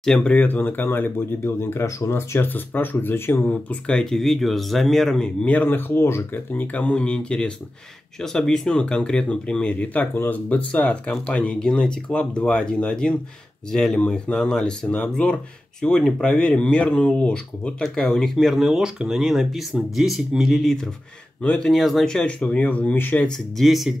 Всем привет, вы на канале Bodybuilding Crush. У нас часто спрашивают, зачем вы выпускаете видео с замерами мерных ложек. Это никому не интересно. Сейчас объясню на конкретном примере. Итак, у нас БЦА от компании Genetic Lab 2.1.1. Взяли мы их на анализ и на обзор. Сегодня проверим мерную ложку. Вот такая у них мерная ложка, на ней написано 10 миллилитров. Но это не означает, что в нее вмещается 10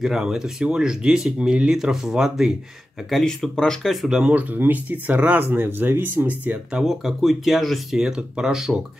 грамм. Это всего лишь 10 миллилитров воды. А количество порошка сюда может вместиться разное в зависимости от того, какой тяжести этот порошок.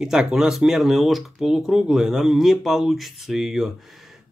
Итак, у нас мерная ложка полукруглая. Нам не получится ее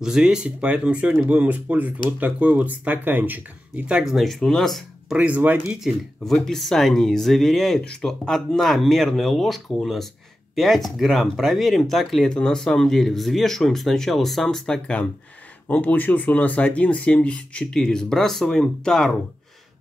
взвесить, поэтому сегодня будем использовать вот такой вот стаканчик. Итак, значит, у нас производитель в описании заверяет, что одна мерная ложка у нас 5 грамм. Проверим, так ли это на самом деле. Взвешиваем сначала сам стакан. Он получился у нас 1,74. Сбрасываем тару.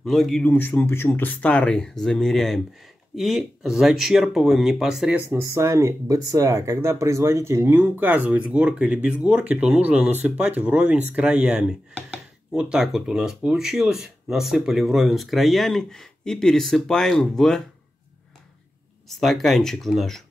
Многие думают, что мы почему-то старый замеряем. И зачерпываем непосредственно сами БЦА. Когда производитель не указывает с горкой или без горки, то нужно насыпать вровень с краями. Вот так вот у нас получилось. Насыпали вровень с краями и пересыпаем в стаканчик в наш.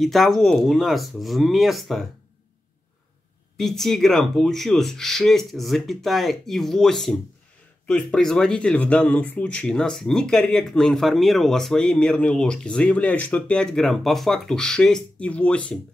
Итого у нас вместо 5 грамм получилось 6,8. То есть производитель в данном случае нас некорректно информировал о своей мерной ложке. Заявляет, что 5 грамм, по факту 6,8.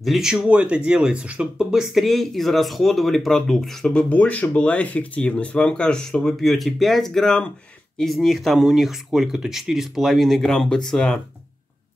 Для чего это делается? Чтобы побыстрее израсходовали продукт, чтобы больше была эффективность. Вам кажется, что вы пьете 5 грамм, из них там у них сколько-то, 4,5 грамм БЦА.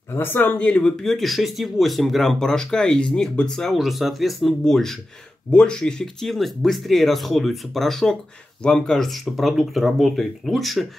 А на самом деле вы пьете 6,8 грамм порошка, и из них БЦА уже, соответственно, больше. Больше эффективность, быстрее расходуется порошок. Вам кажется, что продукт работает лучше.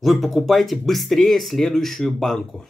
Вы покупаете быстрее следующую банку.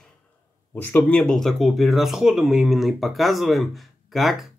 Вот чтобы не было такого перерасхода, мы именно и показываем, как,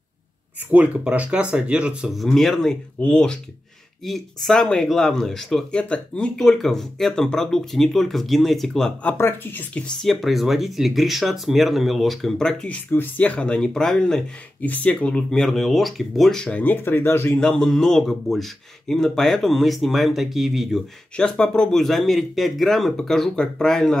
сколько порошка содержится в мерной ложке. И самое главное, что это не только в этом продукте, не только в Genetic Lab, а практически все производители грешат с мерными ложками. Практически у всех она неправильная, и все кладут мерные ложки больше, а некоторые даже и намного больше. Именно поэтому мы снимаем такие видео. Сейчас попробую замерить 5 грамм и покажу, как правильно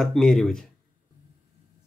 отмеривать.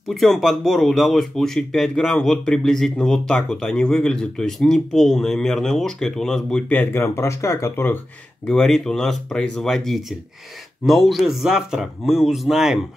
Путем подбора удалось получить 5 грамм. Вот приблизительно вот так вот они выглядят. То есть не полная мерная ложка. Это у нас будет 5 грамм порошка, о которых говорит у нас производитель. Но уже завтра мы узнаем,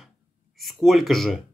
сколько же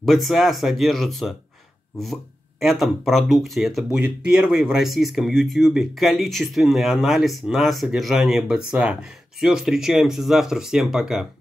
БЦА содержится в этом продукте. Это будет первый в российском YouTube количественный анализ на содержание БЦА. Все, встречаемся завтра. Всем пока.